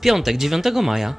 Piątek, 9 maja,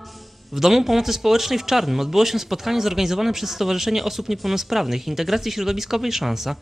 w Domu Pomocy Społecznej w Czarnym odbyło się spotkanie zorganizowane przez Stowarzyszenie Osób Niepełnosprawnych Integracji Środowiskowej Szansa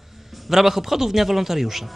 w ramach obchodów Dnia Wolontariusza.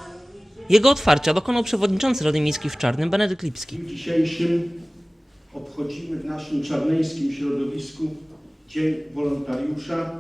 Jego otwarcia dokonał przewodniczący Rady Miejskiej w Czarnym Benedykt Lipski. W dzisiejszym obchodzimy w naszym czarneńskim środowisku Dzień Wolontariusza,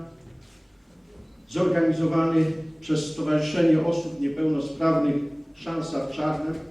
zorganizowany przez Stowarzyszenie Osób Niepełnosprawnych Szansa w Czarnym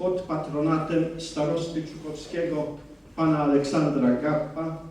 pod patronatem starosty Czukowskiego pana Aleksandra Gappa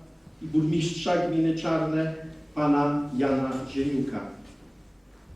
i burmistrza gminy Czarne pana Jana Zieniuka.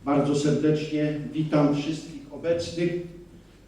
Bardzo serdecznie witam wszystkich obecnych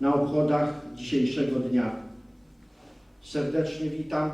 na obchodach dzisiejszego dnia. Serdecznie witam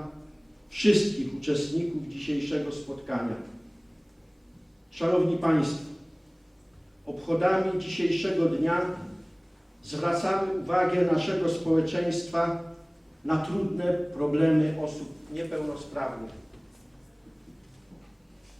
wszystkich uczestników dzisiejszego spotkania. Szanowni Państwo, obchodami dzisiejszego dnia zwracamy uwagę naszego społeczeństwa na trudne problemy osób niepełnosprawnych.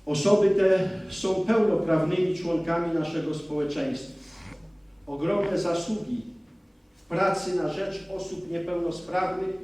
Osoby te są pełnoprawnymi członkami naszego społeczeństwa. Ogromne zasługi w pracy na rzecz osób niepełnosprawnych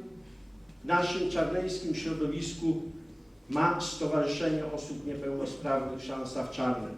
w naszym czarneńskim środowisku ma Stowarzyszenie Osób Niepełnosprawnych Szansa w Czarnym.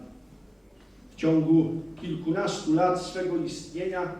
W ciągu kilkunastu lat swego istnienia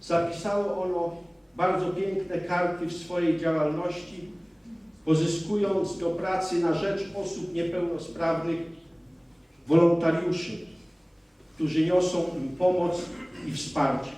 zapisało ono bardzo piękne karty w swojej działalności, pozyskując do pracy na rzecz osób niepełnosprawnych wolontariuszy, którzy niosą im pomoc i wsparcie.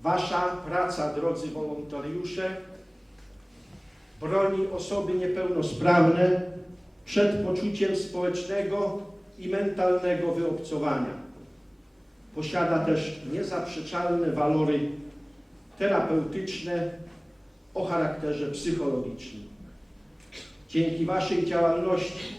Wasza praca, drodzy wolontariusze, broni osoby niepełnosprawne przed poczuciem społecznego i mentalnego wyobcowania. Posiada też niezaprzeczalne walory terapeutyczne o charakterze psychologicznym. Dzięki Waszej działalności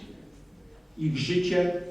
ich życie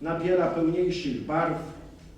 nabiera pełniejszych barw,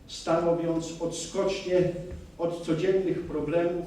stanowiąc odskocznie od codziennych problemów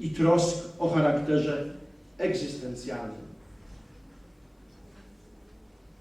i trosk o charakterze egzystencjalnym.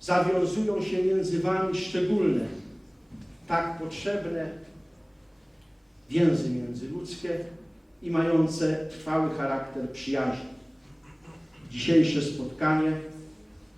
Zawiązują się między Wami szczególne, tak potrzebne więzy międzyludzkie i mające trwały charakter przyjaźni. Dzisiejsze spotkanie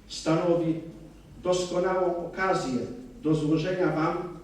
stanowi doskonałą okazję do złożenia Wam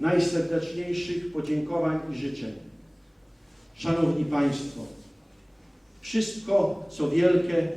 najserdeczniejszych podziękowań i życzeń. Szanowni Państwo, wszystko, co wielkie,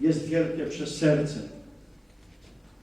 jest wielkie przez serce.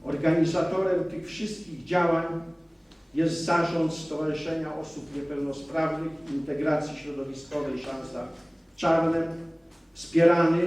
Organizatorem tych wszystkich działań jest Zarząd Stowarzyszenia Osób Niepełnosprawnych Integracji Środowiskowej Szansa Czarnem, wspierany,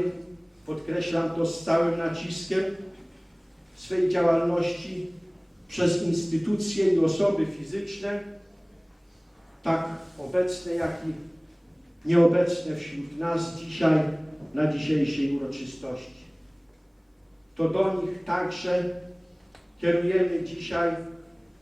podkreślam to z całym naciskiem, w swej działalności przez instytucje i osoby fizyczne, tak obecne, jak i nieobecne wśród nas dzisiaj na dzisiejszej uroczystości. To do nich także kierujemy dzisiaj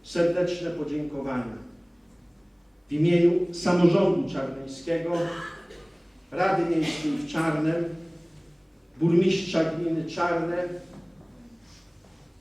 serdeczne podziękowania. W imieniu samorządu czarneńskiego, Rady Miejskiej w Czarnem, burmistrza gminy Czarne,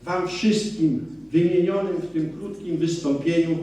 Wam wszystkim wymienionym w tym krótkim wystąpieniu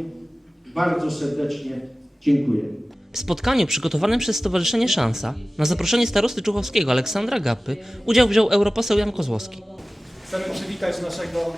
bardzo serdecznie dziękuję. W spotkaniu przygotowanym przez Stowarzyszenie Szansa na zaproszenie starosty Czuchowskiego Aleksandra Gapy udział wziął europoseł Jan Kozłowski. Chcemy przywitać naszego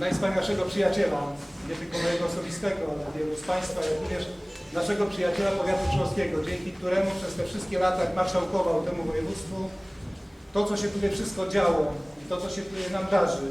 najwspanialszego przyjaciela, nie tylko mojego osobistego, ale wielu z Państwa, jak również naszego przyjaciela powiatu człowieckiego, dzięki któremu przez te wszystkie lata marszałkował temu województwu, to co się tutaj wszystko działo i to co się tutaj nam darzy,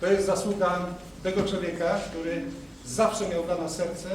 to jest zasługa tego człowieka, który zawsze miał dla nas serce,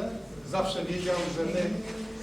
zawsze wiedział, że my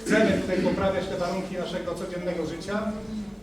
chcemy tutaj poprawiać te warunki naszego codziennego życia,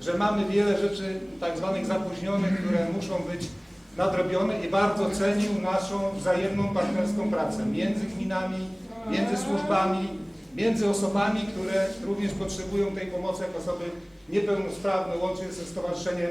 że mamy wiele rzeczy tak zwanych zapóźnionych, które muszą być nadrobione i bardzo cenił naszą wzajemną partnerską pracę między gminami, między służbami, między osobami, które również potrzebują tej pomocy jak osoby niepełnosprawne, łącznie ze stowarzyszeniem,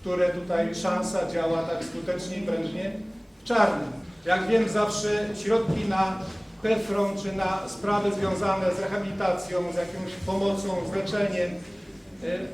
które tutaj szansa działa tak skutecznie i prężnie w czarnym. Jak wiem, zawsze środki na PEFRON czy na sprawy związane z rehabilitacją, z jakąś pomocą, z leczeniem,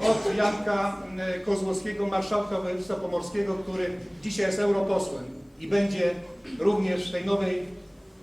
od Janka e, Kozłowskiego, marszałka województwa pomorskiego, który dzisiaj jest europosłem i będzie również w tej nowej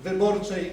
wyborczej,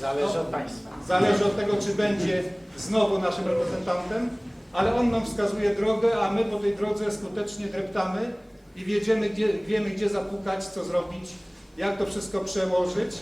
Zależy od Państwa. zależy od tego, czy będzie znowu naszym reprezentantem, ale On nam wskazuje drogę, a my po tej drodze skutecznie dreptamy i wiedziemy, gdzie, wiemy, gdzie zapukać, co zrobić, jak to wszystko przełożyć.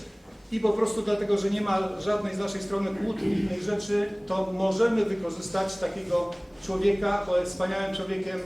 I po prostu dlatego, że nie ma żadnej z naszej strony kłótni innej rzeczy, to możemy wykorzystać takiego człowieka, bo jest wspaniałym człowiekiem.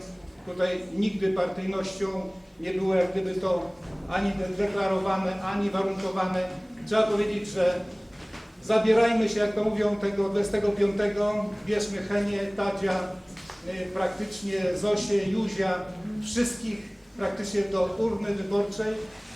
Tutaj nigdy partyjnością nie było jak gdyby to ani de- deklarowane, ani warunkowane. Trzeba powiedzieć, że zabierajmy się, jak to mówią, tego 25, bierzmy Henię, Tadzia, y, praktycznie Zosię, Juzia, wszystkich praktycznie do urny wyborczej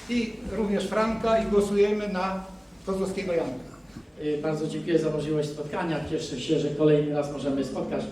i również Franka i głosujemy na Kozłowskiego Janka. Y, Bardzo dziękuję za możliwość spotkania. Cieszę się, że kolejny raz możemy spotkać.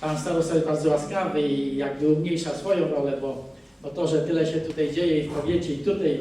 Pan starosta jest bardzo łaskawy i jakby umniejsza swoją rolę, bo, bo to, że tyle się tutaj dzieje i w powiecie i tutaj,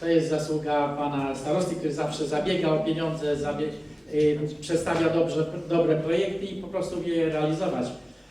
to jest zasługa pana starosty, który zawsze zabiega o pieniądze, zabie, y, przedstawia dobrze, dobre projekty i po prostu wie je realizować.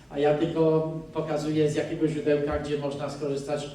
A ja tylko pokazuję z jakiego źródełka, gdzie można skorzystać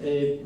y,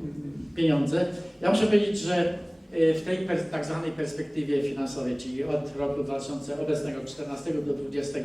pieniądze. Ja muszę powiedzieć, że w tej tak zwanej perspektywie finansowej, czyli od roku 2000 obecnego 14 do 20,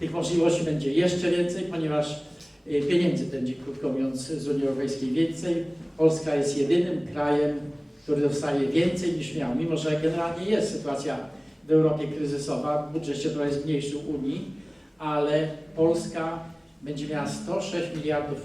tych możliwości będzie jeszcze więcej, ponieważ y, pieniędzy będzie, krótko mówiąc, z Unii Europejskiej więcej. Polska jest jedynym krajem, który dostaje więcej niż miał, mimo że generalnie jest sytuacja w Europie kryzysowa, budżet się trochę zmniejszył Unii, ale Polska będzie miała 106 miliardów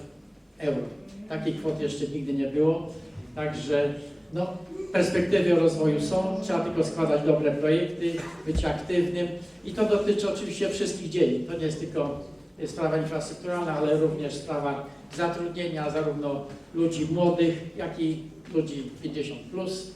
euro. Takiej kwoty jeszcze nigdy nie było, także no, perspektywy rozwoju są, trzeba tylko składać dobre projekty, być aktywnym i to dotyczy oczywiście wszystkich dziedzin. To nie jest tylko sprawa infrastrukturalna, ale również sprawa zatrudnienia zarówno ludzi młodych, jak i ludzi 50+. Plus.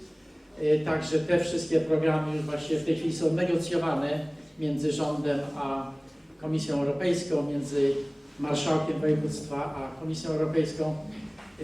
Y, Także te wszystkie programy już właśnie w tej chwili są negocjowane między rządem a Komisją Europejską, między marszałkiem województwa a Komisją Europejską,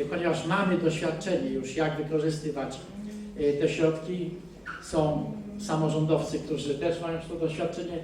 ponieważ mamy doświadczenie już, jak wykorzystywać y, te środki. Są samorządowcy, którzy też mają już to doświadczenie.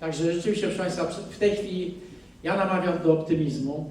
Także rzeczywiście, proszę Państwa, w tej chwili ja namawiam do optymizmu,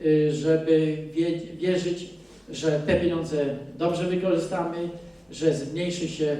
y, żeby wie, wierzyć, że te pieniądze dobrze wykorzystamy, że zmniejszy się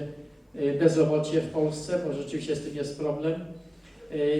bezrobocie w Polsce, bo rzeczywiście z tym jest problem.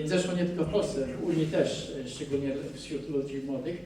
Zresztą nie tylko w Polsce, w Unii też, szczególnie wśród ludzi młodych.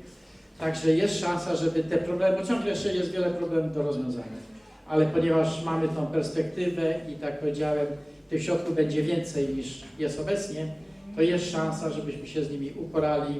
Także jest szansa, żeby te problemy, bo ciągle jeszcze jest wiele problemów do rozwiązania. Ale ponieważ mamy tą perspektywę i tak powiedziałem, tych środków będzie więcej niż jest obecnie, to jest szansa, żebyśmy się z nimi uporali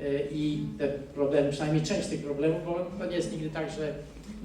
y, i te problemy, przynajmniej część tych problemów, bo to nie jest nigdy tak, że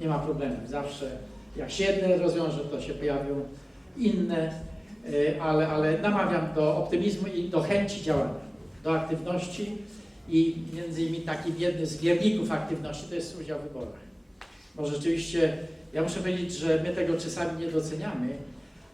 nie ma problemów. Zawsze jak się jedne rozwiąże, to się pojawią inne, y, ale, ale namawiam do optymizmu i do chęci działania, do aktywności i między innymi taki jedny z wierników aktywności to jest udział w wyborach. Bo rzeczywiście, ja muszę powiedzieć, że my tego czasami nie doceniamy,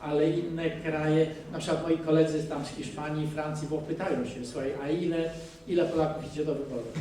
ale inne kraje, na przykład moi koledzy tam z Hiszpanii, Francji, Włoch pytają się, słuchaj, a ile, ile Polaków idzie do wyborów?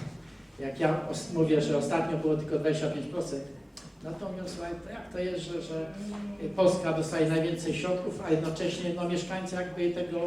Jak ja mówię, że ostatnio było tylko 25%, no to mówią, słuchaj, to jak to jest, że, że Polska dostaje najwięcej środków, a jednocześnie no, mieszkańcy jakby tego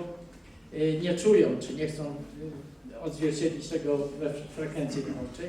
y, nie czują, czy nie chcą y, odzwierciedlić tego we frekwencji wyborczej.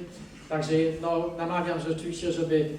Także no, namawiam rzeczywiście, żeby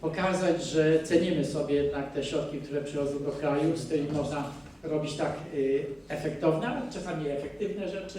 pokazać, że cenimy sobie jednak te środki, które przychodzą do kraju, z którymi można robić tak y, efektowne, ale czasami efektywne rzeczy,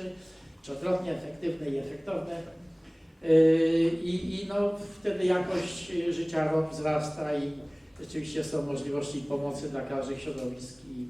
czy odwrotnie efektywne i efektowne. Y, I, no, wtedy jakość y, życia ro- wzrasta i rzeczywiście są możliwości pomocy dla każdych środowisk i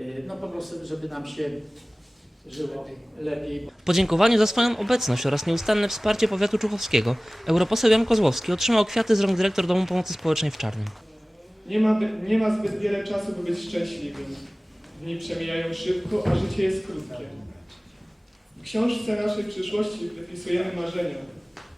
y, no po prostu, żeby nam się żyło lepiej. W podziękowaniu za swoją obecność oraz nieustanne wsparcie powiatu czuchowskiego, europoseł Jan Kozłowski otrzymał kwiaty z rąk dyrektor Domu Pomocy Społecznej w Czarnym. Nie ma, nie ma zbyt wiele czasu, by być szczęśliwym. Dni przemijają szybko, a życie jest krótkie. W książce naszej przyszłości wypisujemy marzenia,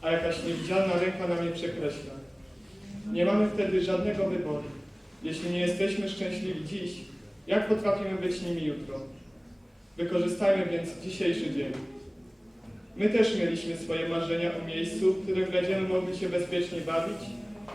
a jakaś niewidzialna ręka nam je przekreśla. Nie mamy wtedy żadnego wyboru. Jeśli nie jesteśmy szczęśliwi dziś, jak potrafimy być nimi jutro? Wykorzystajmy więc dzisiejszy dzień. My też mieliśmy swoje marzenia o miejscu, w którym będziemy mogli się bezpiecznie bawić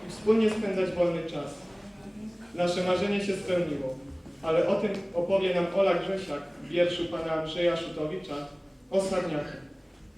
i wspólnie spędzać wolny czas. Nasze marzenie się spełniło, ale o tym opowie nam Ola Grzesiak w wierszu pana Andrzeja Szutowicza o Sarniach.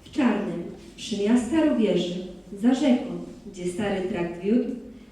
W Czarnym, przy miasta Rowieży, za rzeką, gdzie stary trakt wiódł,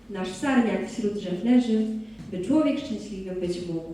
nasz sarniak wśród drzew leży, by człowiek szczęśliwy być mógł.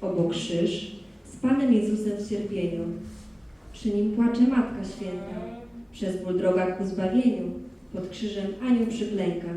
Obok krzyż, Panem Jezusem w cierpieniu, przy nim płacze Matka Święta, Przez ból droga ku zbawieniu, pod krzyżem anioł przyklęka.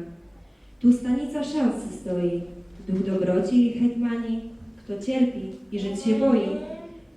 Tu stanica szansy stoi, duch dobroci i hetmani. Kto cierpi i żyć się boi,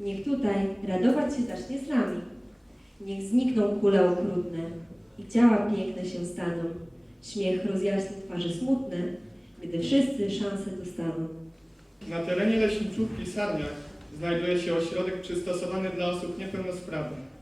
niech tutaj radować się zacznie z nami. Niech znikną kule okrutne i ciała piękne się staną. Śmiech rozjaśni twarze smutne, gdy wszyscy szansę dostaną. Na terenie leśniczówki Sarniak znajduje się ośrodek przystosowany dla osób niepełnosprawnych.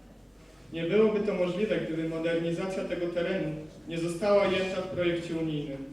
Nie byłoby to możliwe, gdyby modernizacja tego terenu nie została ujęta w projekcie unijnym.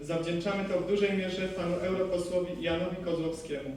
Zawdzięczamy to w dużej mierze panu europosłowi Janowi Kozłowskiemu.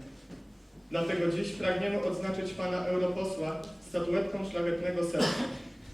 Dlatego dziś pragniemy odznaczyć pana europosła statuetką szlachetnego serca.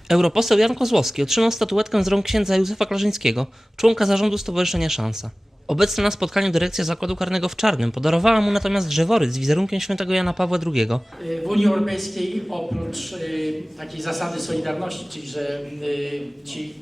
Europoseł Jan Kozłowski otrzymał statuetkę z rąk księdza Józefa Klarzyńskiego, członka zarządu Stowarzyszenia Szansa. Obecna na spotkaniu dyrekcja Zakładu Karnego w Czarnym podarowała mu natomiast drzeworyt z wizerunkiem świętego Jana Pawła II. W Unii Europejskiej oprócz y, takiej zasady solidarności, czyli że y, ci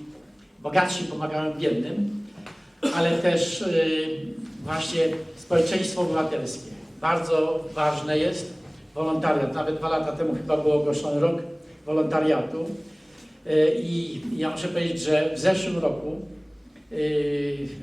bogatsi pomagają biednym, ale też y, właśnie społeczeństwo obywatelskie. Bardzo ważne jest wolontariat. Nawet dwa lata temu chyba był ogłoszony rok wolontariatu. Y, I ja muszę powiedzieć, że w zeszłym roku y,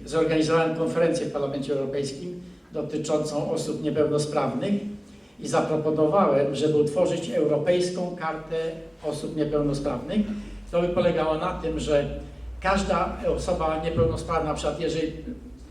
zorganizowałem konferencję w Parlamencie Europejskim dotyczącą osób niepełnosprawnych i zaproponowałem, żeby utworzyć Europejską Kartę Osób Niepełnosprawnych. To by polegało na tym, że każda osoba niepełnosprawna, na przykład jeżeli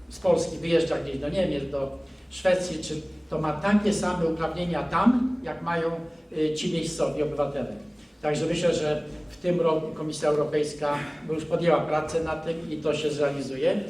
z Polski wyjeżdża gdzieś do Niemiec, do Szwecji, czy to ma takie same uprawnienia tam, jak mają y, ci miejscowi obywatele. Także myślę, że w tym roku Komisja Europejska już podjęła pracę nad tym i to się zrealizuje.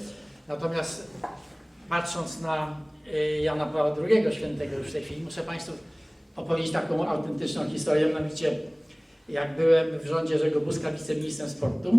Natomiast patrząc na y, Jana Pawła II świętego już w tej chwili, muszę Państwu opowiedzieć taką autentyczną historię. Mianowicie, jak byłem w rządzie Jerzego Buzka wiceministrem sportu,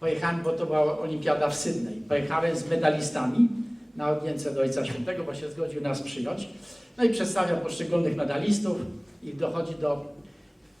pojechałem, bo to była olimpiada w Sydney. Pojechałem z medalistami na audiencję do Ojca Świętego, bo się zgodził nas przyjąć. No i przedstawiam poszczególnych medalistów i dochodzi do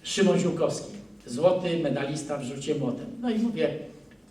Szymon Ziółkowski, złoty medalista w rzucie młotem. No i mówię,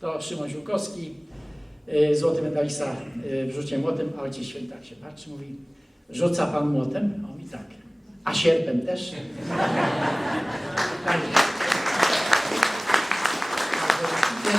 to Szymon Ziółkowski, y, złoty medalista y, w rzucie młotem, a Ojciec Święty tak się patrzy, mówi, rzuca Pan młotem? A on mówi tak, a sierpem też?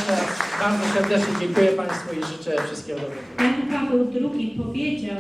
Raz bardzo serdecznie dziękuję Państwu i życzę wszystkiego dobrego. Jan Paweł II powiedział,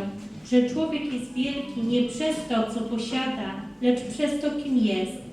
że człowiek jest wielki nie przez to, co posiada, lecz przez to, kim jest.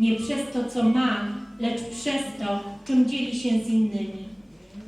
Nie przez to, co ma, lecz przez to, czym dzieli się z innymi.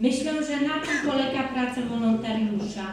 Myślę, że na tym polega praca wolontariusza.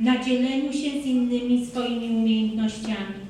Na dzieleniu się z innymi swoimi umiejętnościami.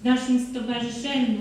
W naszym stowarzyszeniu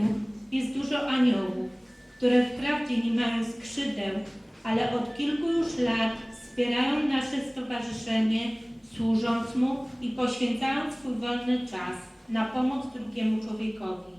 jest dużo aniołów, które wprawdzie nie mają skrzydeł, ale od kilku już lat wspierają nasze stowarzyszenie, służąc mu i poświęcając swój wolny czas na pomoc drugiemu człowiekowi.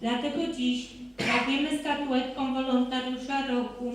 Dlatego dziś pragniemy statuetką wolontariusza roku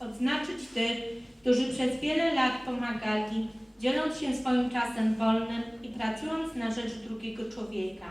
odznaczyć tych, którzy przez wiele lat pomagali, dzieląc się swoim czasem wolnym i pracując na rzecz drugiego człowieka.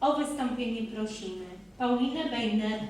O wystąpienie prosimy Paulinę Bejner,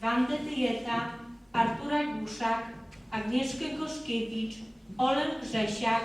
Wandę Dyeta, Artura Guszak, Agnieszkę Goszkiewicz, Olę Grzesiak,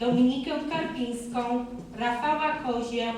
Dominikę Karpińską, Rafała Kozię,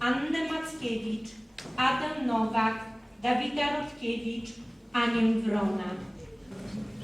Annę Mackiewicz, Adam Nowak, Dawida Rotkiewicz, Anię Wrona.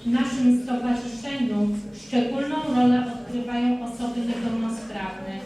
W naszym stowarzyszeniu szczególną rolę odgrywają osoby niepełnosprawne.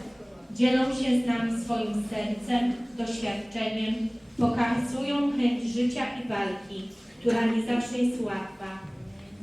Dzielą się z nami swoim sercem, doświadczeniem, pokazują chęć życia i walki, która nie zawsze jest łatwa.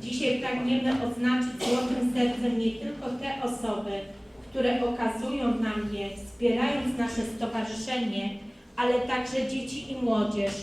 Dzisiaj pragniemy odznaczyć złotym sercem nie tylko te osoby, które okazują nam je, wspierając nasze stowarzyszenie, ale także dzieci i młodzież,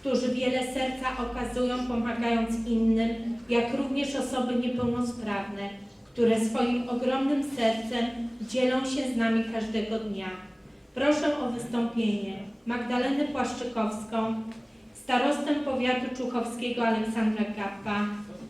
którzy wiele serca okazują, pomagając innym, jak również osoby niepełnosprawne, które swoim ogromnym sercem dzielą się z nami każdego dnia. Proszę o wystąpienie Magdalenę Płaszczykowską, starostę powiatu czuchowskiego Aleksandra Kappa,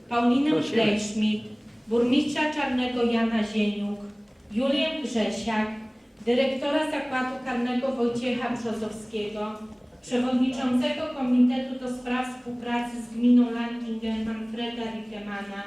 Paulinę Klejszmit, burmistrza Czarnego Jana Zieniuk, Julię Grzesiak, dyrektora Zakładu Karnego Wojciecha Brzozowskiego, przewodniczącego Komitetu do Spraw Współpracy z Gminą Landingen Manfreda Rikemana,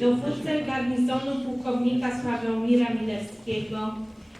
dowódcę garnizonu pułkownika Sławomira Milewskiego,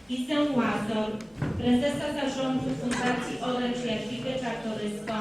Izę Łazor, prezesa zarządu Fundacji Oręcz Jadwigę Czartoryską,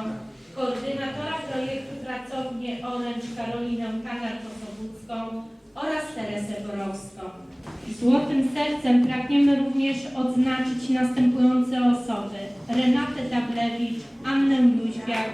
koordynatora projektu pracownię Oręcz Karolinę Kanar-Kosobucką oraz Teresę Borowską. Złotym sercem pragniemy również odznaczyć następujące osoby. Renatę Dablewicz, Annę Jóźwiak,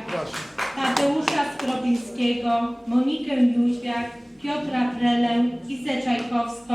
Tadeusza Skrobińskiego, Monikę Jóźwiak, Piotra Prelę, Isę Czajkowską,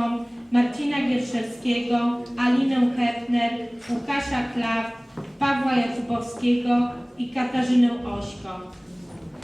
Marcina Gierszewskiego, Alinę Hepner, Łukasza Klaw, Pawła Jakubowskiego i Katarzynę Ośko.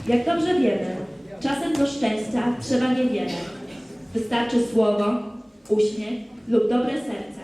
Jak dobrze wiemy, czasem do szczęścia trzeba niewiele. Wystarczy słowo, uśmiech lub dobre serce.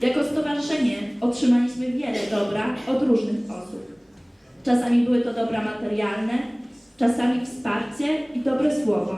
Jako stowarzyszenie otrzymaliśmy wiele dobra od różnych osób. Czasami były to dobra materialne, czasami wsparcie i dobre słowo,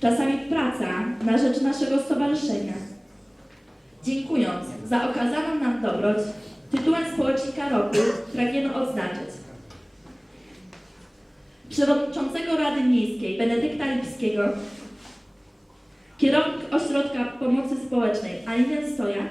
czasami praca na rzecz naszego stowarzyszenia. Dziękując za okazaną nam dobroć, tytułem społecznika roku pragniemy odznaczyć przewodniczącego Rady Miejskiej Benedykta Lipskiego, kierownik Ośrodka Pomocy Społecznej Alinę Stojak,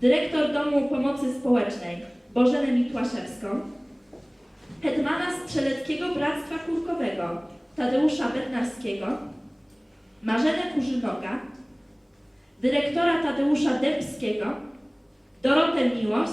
dyrektor Domu Pomocy Społecznej Bożenę Mikłaszewską, hetmana Strzeleckiego Bractwa Kurkowego Tadeusza Bednarskiego, Marzenę Kurzynoga, dyrektora Tadeusza Dębskiego, Dorotę Miłość,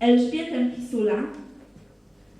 Elżbietę Pisula,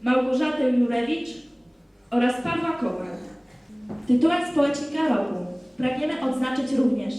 Małgorzatę Jurewicz oraz Pawła Kowal. Tytułem społecznika roku pragniemy odznaczyć również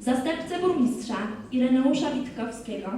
zastępcę burmistrza Ireneusza Witkowskiego,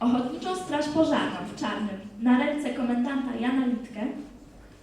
Ochotniczą Straż Pożarną w Czarnym na ręce komendanta Jana Litkę,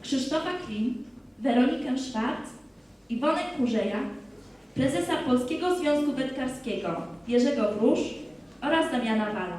Krzysztofa Klin, Weronikę Szwarc, Iwonę Kurzeja, prezesa Polskiego Związku Wędkarskiego Jerzego Wróż oraz Damiana Walo.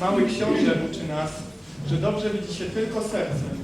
Mały książę uczy nas, że dobrze widzi się tylko sercem,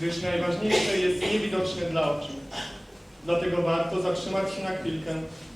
gdyż najważniejsze jest niewidoczne dla oczu. Dlatego warto zatrzymać się na chwilkę,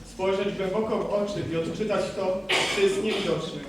spojrzeć głęboko w oczy i odczytać to, co jest niewidoczne.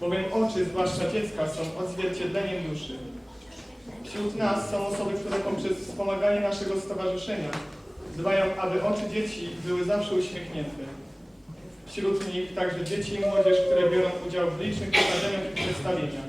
Bowiem oczy, zwłaszcza dziecka, są odzwierciedleniem duszy. Wśród nas są osoby, które poprzez wspomaganie naszego stowarzyszenia dbają, aby oczy dzieci były zawsze uśmiechnięte. Wśród nich także dzieci i młodzież, które biorą udział w licznych wydarzeniach i przedstawieniach.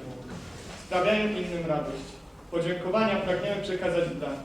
Sprawiają innym radość. Podziękowania pragniemy przekazać dar.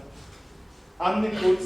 Anny Kuc,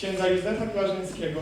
księdza Józefa Klarzyńskiego,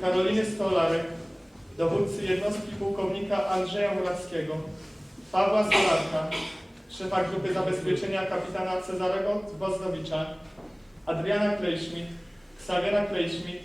Karoliny Stolarek, dowódcy jednostki pułkownika Andrzeja Murackiego, Pawła Solarka, szefa grupy zabezpieczenia kapitana Cezarego Gwozdowicza, Adriana Klejszmit, Ksawiera Klejszmit,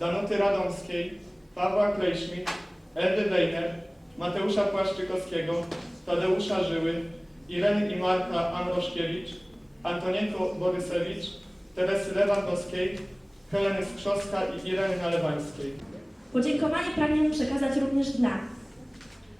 Danuty Radomskiej, Pawła Klejszmit, Ewy Weiner, Mateusza Płaszczykowskiego, Tadeusza Żyły, Ireny i Marka Amroszkiewicz, Antoniego Borysewicz, Teresy Lewandowskiej, Heleny Skrzowska i Ireny Nalewańskiej. Podziękowanie pragniemy przekazać również dla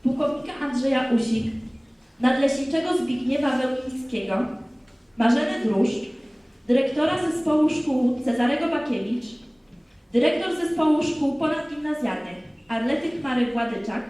pułkownika Andrzeja Usik, nadleśniczego Zbigniewa Wełkińskiego, Marzeny Druszcz, dyrektora zespołu szkół Cezarego Bakiewicz, dyrektor zespołu szkół ponadgimnazjalnych Arlety Mary Władyczak,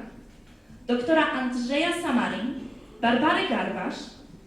doktora Andrzeja Samarin, Barbary Garbasz,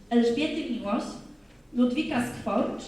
Elżbiety Miłość, Ludwika Skworcz,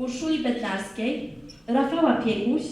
Urszuli Bednarskiej, Rafała Pieguś,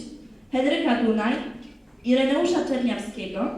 Henryka Dunaj, Ireneusza Czerniawskiego,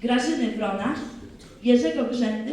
Grażyny Wrona, Jerzego Grzędy,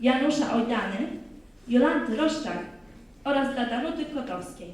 Janusza Ojdany, Jolanty Roszczak oraz dla Danuty Kotowskiej.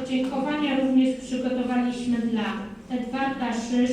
Podziękowania również przygotowaliśmy dla Edwarda Szysz,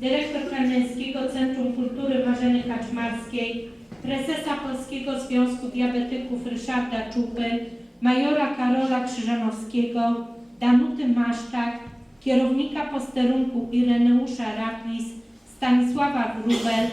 dyrektor Kamieńskiego Centrum Kultury Marzeny Kaczmarskiej, prezesa Polskiego Związku Diabetyków Ryszarda Czupy, majora Karola Krzyżanowskiego, Danuty Maszczak, kierownika posterunku Ireneusza Raplis, Stanisława Wróbel,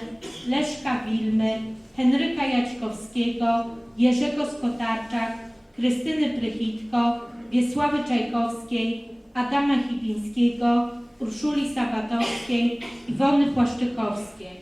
Leszka Wilmy, Henryka Jaćkowskiego, Jerzego Skotarczak, Krystyny Prychitko, Wiesławy Czajkowskiej, Adama Chibińskiego, Urszuli Sabatowskiej, Iwony Płaszczykowskiej.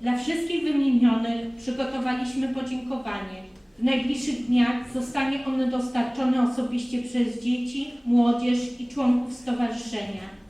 Dla wszystkich wymienionych przygotowaliśmy podziękowanie. W najbliższych dniach zostanie ono dostarczone osobiście przez dzieci, młodzież i członków stowarzyszenia.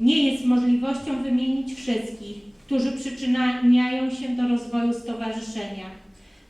Nie jest możliwością wymienić wszystkich, którzy przyczyniają się do rozwoju stowarzyszenia.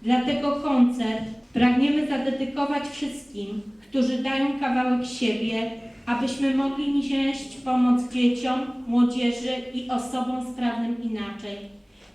Dlatego koncert pragniemy zadedykować wszystkim, którzy dają kawałek siebie, abyśmy mogli nieść pomoc dzieciom, młodzieży i osobom sprawnym inaczej.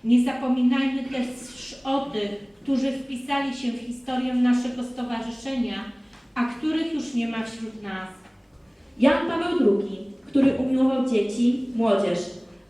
Nie zapominajmy też o tych, którzy wpisali się w historię naszego stowarzyszenia, a których już nie ma wśród nas. Jan Paweł II, który umiłował dzieci, młodzież,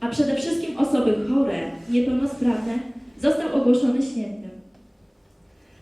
a przede wszystkim osoby chore, niepełnosprawne, został ogłoszony świętym.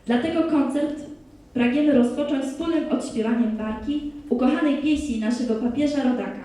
Dlatego koncert pragniemy rozpocząć wspólnym odśpiewaniem barki ukochanej pieśni naszego papieża rodaka.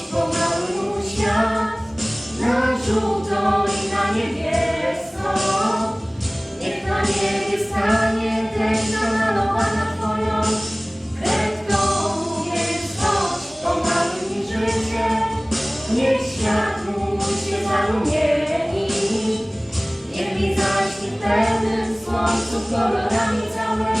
kolorami całej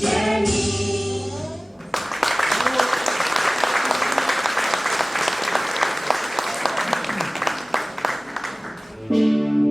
ziemi.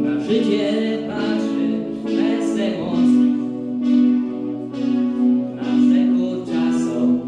Na życie patrzy bez emocji, na brzegu czasu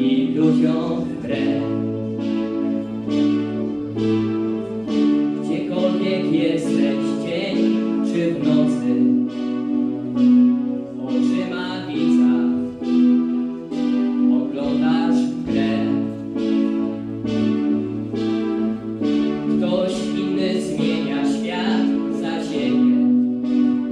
i ludziom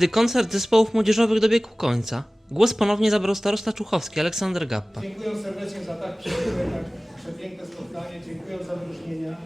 Kiedy koncert zespołów młodzieżowych dobiegł końca, głos ponownie zabrał starosta Czuchowski Aleksander Gappa. Dziękuję serdecznie za tak przepiękne, tak przepiękne spotkanie. Dziękuję za wyróżnienia.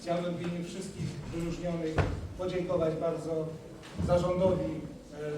Chciałbym w imieniu wszystkich wyróżnionych podziękować bardzo zarządowi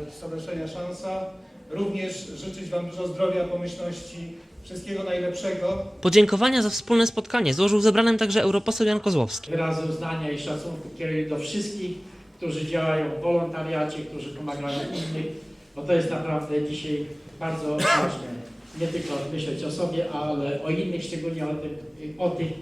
e, Stowarzyszenia Szansa. Również życzyć Wam dużo zdrowia, pomyślności, wszystkiego najlepszego. Podziękowania za wspólne spotkanie złożył zebranym także europoseł Jan Kozłowski. Wyrazy uznania i szacunku kieruję do wszystkich, którzy działają w wolontariacie, którzy pomagają innym, bo to jest naprawdę dzisiaj bardzo ważne. Nie tylko myśleć o sobie, ale o innych, szczególnie o, tym, o tych,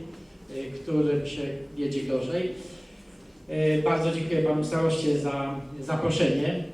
y, którym się jedzie gorzej. Y, Bardzo dziękuję Panu staroście za zaproszenie.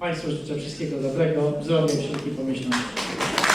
Państwu życzę wszystkiego dobrego, zdrowia wszelkiej pomyślności.